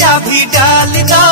चाबी डाल दो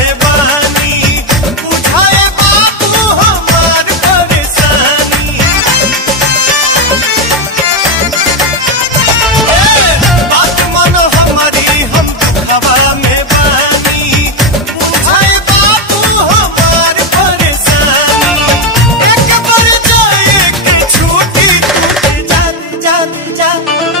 Cândia.